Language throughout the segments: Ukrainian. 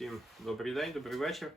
Всім добрий день, добрий вечір.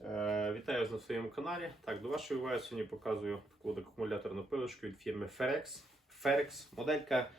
Е, вітаю вас на своєму каналі. Так, до вашої уваги сьогодні показую таку акумуляторну пилочку від фірми Ferex. Ferex. Моделька,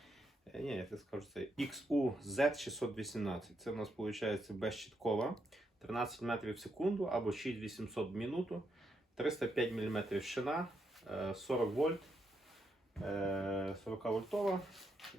е, ні, я так скажу, це XUZ618. Це у нас виходить безщиткова. 13 метрів в секунду або 6800 в минуту. 305 мм шина, е, 40 вольт. Е, 40 вольтова.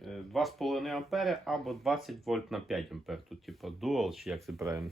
Е, 2,5 ампери або 20 вольт на 5 ампер. Тут типу дуал, чи як це правильно.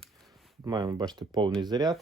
Маємо, бачите, повний заряд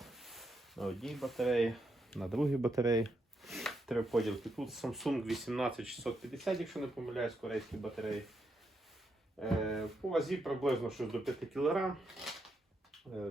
на одній батареї, на другій батареї. Три поділки. Тут Samsung 18650, якщо не помиляюсь, корейські батареї. Е, По вазі приблизно щось до 5 кг.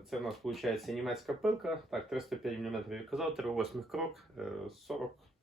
Це в нас виходить німецька пилка. Так, 305 мм я казав, 3,8 крок, е,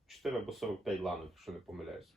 44 або 45 ланок, якщо не помиляюсь.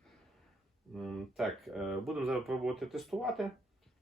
Так, е, будемо зараз пробувати тестувати.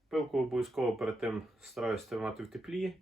Пилку обов'язково перед тим стараюсь тримати в теплі,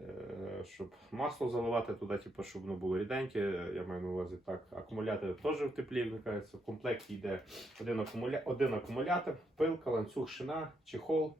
е, щоб масло заливати туди, типу, щоб воно було ріденьке. Я маю на увазі так. Акумулятор теж в теплі вмикається. В комплекті йде один, акумуля... один акумулятор, пилка, ланцюг шина, чехол,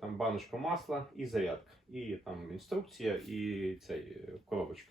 там баночка масла і зарядка. І там інструкція, і цей е, коробочка.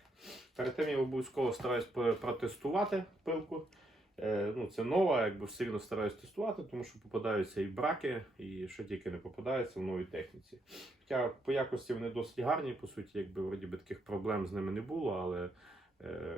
Перед тим я обов'язково стараюсь протестувати пилку. Е, ну, це нова, якби все рівно стараюсь тестувати, тому що попадаються і браки, і що тільки не попадається в новій техніці. Хоча по якості вони досить гарні, по суті, якби вроді би таких проблем з ними не було, але е,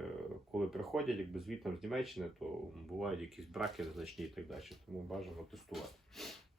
коли приходять якби звітом з Німеччини, то бувають якісь браки незначні і так далі. Тому бажано тестувати.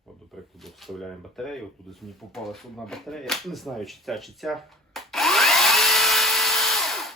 От, до прикладу, вставляємо батарею. Ось мені попалася одна батарея. Не знаю, чи ця, чи ця.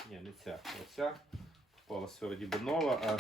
Ні, не ця. Оця. Попалася би нова, а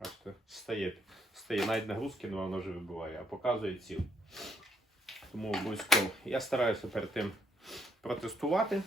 Бачите, стає, стає навіть нагрузки, але воно вже вибиває, а показує ціл. Тому обов'язково я стараюся перед тим протестувати,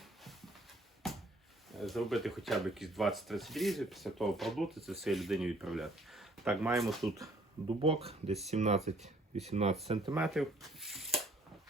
зробити хоча б якісь 20-30 різів, після того продути це все людині відправляти. Так, маємо тут дубок, десь 17-18 см.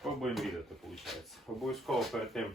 Пробуємо різати, виходить. Обов'язково перед тим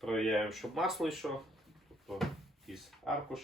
провіряємо, щоб масло йшло, тобто якийсь аркуш.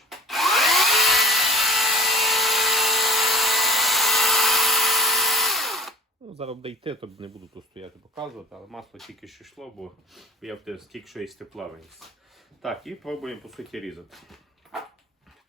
Ну, зараз буде йти, то не буду тут стояти показувати, але масло тільки що йшло, бо я тільки що із тепла виніс. Так, і пробуємо по суті різати.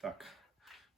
Так.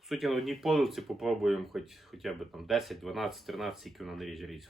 Суті, на одній полиці попробуємо хоч, хоча б там 10, 12, 13, які вона не ріже різь.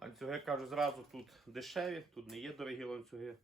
Ланцюги кажу зразу тут дешеві, тут не є дорогі ланцюги.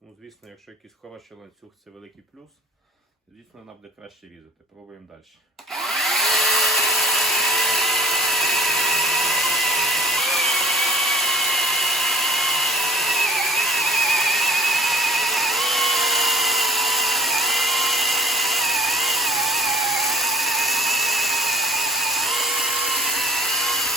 Тому, звісно, якщо якийсь хороший ланцюг, це великий плюс. Звісно, нам буде краще різати. Пробуємо далі.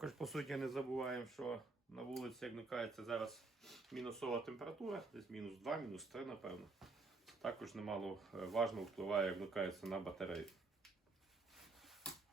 Також, по суті, не забуваємо, що на вулиці, як вмикається зараз мінусова температура, десь мінус 2, мінус 3, напевно. Це також немало е, важно впливає, як вмикається на батарею.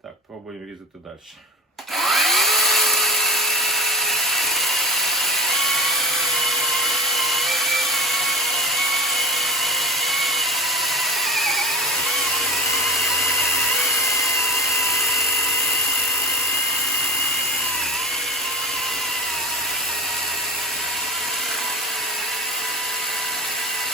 Так, Пробуємо різати далі.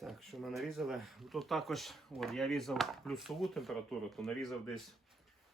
Так, що ми нарізали? Тут також от, я різав плюсову температуру, то нарізав десь,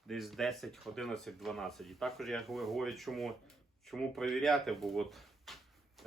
десь 10, 11, 12. І також я говорю, говорю, чому, чому перевіряти, бо от,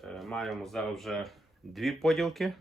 е, маємо зараз вже дві поділки.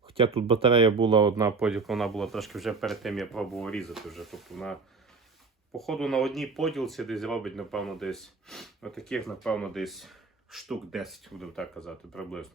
Хоча тут батарея була одна поділка, вона була трошки вже перед тим я пробував різати вже. Тобто вона, походу, на одній поділці десь робить, напевно, десь, отаких, напевно, десь штук 10, будемо так казати, приблизно.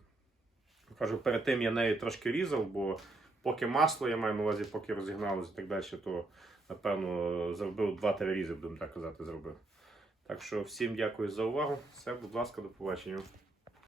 Кажу, перед тим я нею трошки різав, бо поки масло я маю на увазі, поки розігналося і так далі, то напевно зробив два-три різи, будемо так казати, зробив. Так що всім дякую за увагу. Все, будь ласка, до побачення.